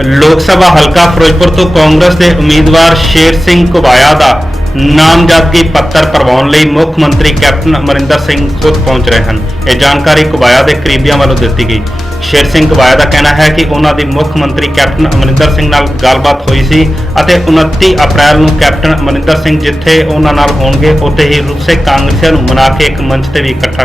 ਲੋਕ ਸਭਾ ਹਲਕਾ ਫਿਰੋਜ਼ਪੁਰ ਤੋਂ ਕਾਂਗਰਸ ਦੇ ਉਮੀਦਵਾਰ ਸ਼ੇਰ ਸਿੰਘ ਘੁਬਾਇਆ ਦਾ ਨਾਮਜ਼ਦਗੀ ਪੱਤਰ ਪ੍ਰਵਾਉਣ ਲਈ ਮੁੱਖ ਮੰਤਰੀ ਕੈਪਟਨ ਅਮਰਿੰਦਰ ਸਿੰਘ ਖੁਦ ਪਹੁੰਚ ਰਹੇ ਹਨ। ਇਹ ਜਾਣਕਾਰੀ ਘੁਬਾਇਆ ਦੇ ਕਰੀਬੀਆਂ ਵੱਲੋਂ ਦਿੱਤੀ ਗਈ। ਸ਼ੇਰ ਸਿੰਘ ਘੁਬਾਇਆ ਦਾ ਕਹਿਣਾ ਹੈ ਕਿ ਉਹਨਾਂ ਦੀ ਮੁੱਖ ਮੰਤਰੀ ਕੈਪਟਨ ਅਮਰਿੰਦਰ ਸਿੰਘ ਨਾਲ ਗੱਲਬਾਤ ਹੋਈ ਸੀ ਅਤੇ 29 ਅਪ੍ਰੈਲ ਨੂੰ ਕੈਪਟਨ ਅਮਰਿੰਦਰ ਸਿੰਘ ਜਿੱਥੇ ਉਹਨਾਂ ਨਾਲ ਹੋਣਗੇ, ਉੱਥੇ ਹੀ ਰੂਸੇ ਕਾਂਗਰਸੀਆਂ ਨੂੰ ਮਨਾ ਕੇ ਇੱਕ ਮੰਚ ਤੇ ਵੀ ਇਕੱਠਾ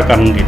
ਕਰਨਗੇ।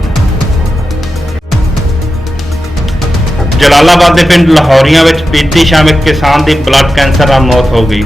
ਜਲਾਲਾਬਾਦ ਦੇ ਪਿੰਡ ਲਾਹੌਰੀਆਂ ਵਿੱਚ ਬੀਤੀ ਸ਼ਾਮ ਇੱਕ ਕਿਸਾਨ ਦੀ ਬਲੱਡ ਕੈਂਸਰ ਨਾਲ ਮੌਤ ਹੋ ਗਈ।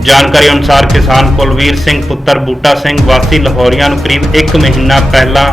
ਜਾਣਕਾਰੀ ਅਨੁਸਾਰ ਕਿਸਾਨ ਕੁਲਵੀਰ ਸਿੰਘ, ਪੁੱਤਰ ਬੂਟਾ ਸਿੰਘ ਵਾਸੀ ਲਾਹੌਰੀਆਂ ਨੂੰ ਕਰੀਬ 1 ਮਹੀਨਾ ਪਹਿਲਾਂ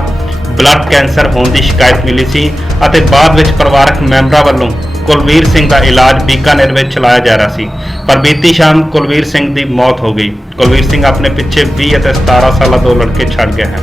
ਬਲੱਡ ਕੈਂਸਰ ਹੋਣ ਦੀ ਸ਼ਿਕਾਇਤ ਮਿਲੀ ਸੀ ਅਤੇ ਬਾਅਦ ਵਿੱਚ ਪਰਿਵਾਰਕ ਮੈਂਬਰਾਂ ਵੱਲੋਂ ਕੁਲਵੀਰ ਸਿੰਘ ਦਾ ਇਲਾਜ ਬੀਕਾਨੇਰ ਵਿੱਚ ਚਲਾਇਆ ਜਾ ਰਿਹਾ ਸੀ। ਪਰ ਬੀਤੀ ਸ਼ਾਮ ਕੁਲਵੀਰ ਸਿੰਘ ਦੀ ਮੌਤ ਹੋ ਗਈ। ਕੁਲਵੀਰ ਸਿੰਘ ਆਪਣੇ ਪਿੱਛੇ 20 ਅਤੇ 17 ਸਾਲਾ ਦੋ ਲੜਕੇ ਛੱਡ ਗਿਆ ਹੈ।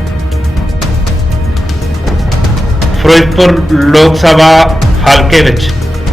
ਫਿਰੋਜ਼ਪੁਰ ਲੋਕ ਸਭਾ ਹਲਕੇ ਵਿੱਚ।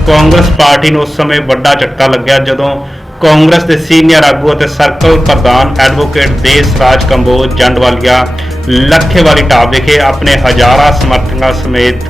ਕਾਂਗਰਸ ਪਾਰਟੀ ਨੂੰ ਉਸ ਸਮੇਂ ਵੱਡਾ ਝਟਕਾ ਲੱਗਿਆ ਜਦੋਂ ਕਾਂਗਰਸ ਦੇ ਸੀਨੀਅਰ ਆਗੂ ਅਤੇ ਸਰਕਲ ਪ੍ਰਧਾਨ ਐਡਵੋਕੇਟ ਦੇਸ ਰਾਜ ਕੰਬੋਜ ਜੰਡਵਾਲੀਆ ਲੱਖੇਵਾਲੀ ਢਾਬ ਵਿਖੇ ਆਪਣੇ ਹਜ਼ਾਰਾਂ ਸਮਰਥਕਾਂ ਸਮੇਤ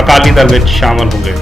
ਅਕਾਲੀ ਦਲ ਵਿੱਚ ਸ਼ਾਮਲ ਹੋ ਗਏ।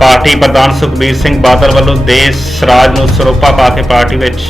ਪਾਰਟੀ ਪ੍ਰਧਾਨ ਸੁਖਬੀਰ ਸਿੰਘ ਬਾਦਲ ਵੱਲੋਂ ਦੇਸ ਰਾਜ ਨੂੰ ਸਰੋਪਾ ਪਾ ਕੇ ਪਾਰਟੀ ਵਿੱਚ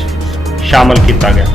ਸ਼ਾਮਲ ਕੀਤਾ ਗਿਆ।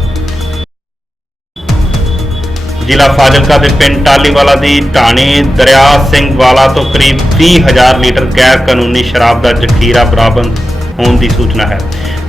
ਜ਼ਿਲ੍ਹਾ ਫਾਜ਼ਿਲਕਾ ਦੇ ਪਿੰਡ ਟਾਲੀਵਾਲਾ ਦੀ ਢਾਣੀ ਦਰਿਆ ਸਿੰਘ ਵਾਲਾ ਤੋਂ ਕਰੀਬ 30000 ਲੀਟਰ ਗੈਰ ਕਾਨੂੰਨੀ ਸ਼ਰਾਬ ਦਾ ਜ਼ਖੀਰਾ ਬਰਾਮਦ ਹੋਣ ਦੀ ਸੂਚਨਾ ਹੈ।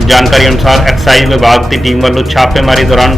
ਜਾਣਕਾਰੀ ਅਨੁਸਾਰ ਐਕਸਾਈਜ਼ ਵਿਭਾਗ ਦੀ ਟੀਮ ਵੱਲੋਂ ਛਾਪੇਮਾਰੀ ਦੌਰਾਨ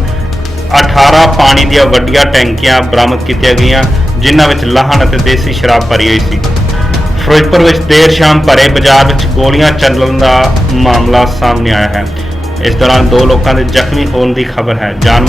18 ਪਾਣੀ ਦੀਆਂ ਵੱਡੀਆਂ ਟੈਂਕੀਆਂ ਬਰਾਮਦ ਕੀਤੀਆਂ ਗਈਆਂ, ਜਿਨ੍ਹਾਂ ਵਿੱਚ ਲਾਹਣ ਅਤੇ ਦੇਸੀ ਸ਼ਰਾਬ ਭਰੀ ਹੋਈ ਸੀ। ਫਿਰੋਜ਼ਪੁਰ ਵਿੱਚ ਦੇਰ ਸ਼ਾਮ ਭਰੇ ਬਾਜ਼ਾਰ ਵਿੱਚ ਗੋਲੀਆਂ ਚੱਲਣ ਦਾ ਮਾਮਲਾ ਸਾਹਮਣੇ ਆਇਆ ਹੈ। ਇਸ ਦੌਰਾਨ ਦੋ ਲੋਕਾਂ ਦੇ ਜ਼ਖਮੀ ਹੋਣ ਦੀ ਖਬਰ ਹੈ। ਜਾਨ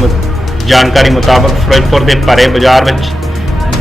ਜਾਣਕਾਰੀ ਮੁਤਾਬਕ ਫਿਰੋਜ਼ਪੁਰ ਦੇ ਭਰੇ ਬਾਜ਼ਾਰ ਵਿੱਚ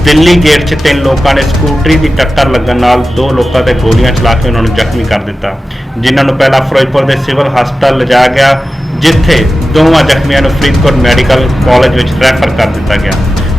ਦਿੱਲੀ ਗੇਟ 'ਚ ਤਿੰਨ ਲੋਕਾਂ ਨੇ ਸਕੂਟਰੀ ਦੀ ਟੱਕਰ ਲੱਗਣ ਨਾਲ ਦੋ ਲੋਕਾਂ ਤੇ ਗੋਲੀਆਂ ਚਲਾ ਕੇ ਉਹਨਾਂ ਨੂੰ ਜ਼ਖਮੀ ਕਰ ਦਿੱਤਾ। ਜਿਨ੍ਹਾਂ ਨੂੰ ਪਹਿਲਾਂ ਫਿਰੋਜ਼ਪੁਰ ਦੇ ਸਿਵਲ ਹਸਪਤਾਲ ਲਿਜਾਇਆ ਗਿਆ, ਜਿੱਥੇ ਦੋਵਾਂ ਜ਼ਖਮੀਆਂ ਨੂੰ ਫਰੀਦਕੋਟ ਮੈਡੀਕਲ ਕਾਲਜ ਵਿੱਚ ਰੈਫਰ ਕਰ ਦਿੱਤਾ ਗਿਆ।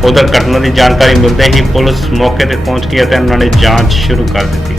ਉਧਰ ਘਟਨਾ ਦੀ ਜਾਣਕਾਰੀ ਮਿਲਦੇ ਹੀ ਪੁਲਿਸ ਮੌਕੇ ਤੇ ਪਹੁੰਚ ਗਈ ਅਤੇ ਉਹਨਾਂ ਨੇ ਜਾਂਚ ਸ਼ੁਰੂ ਕਰ ਦਿੱਤੀ।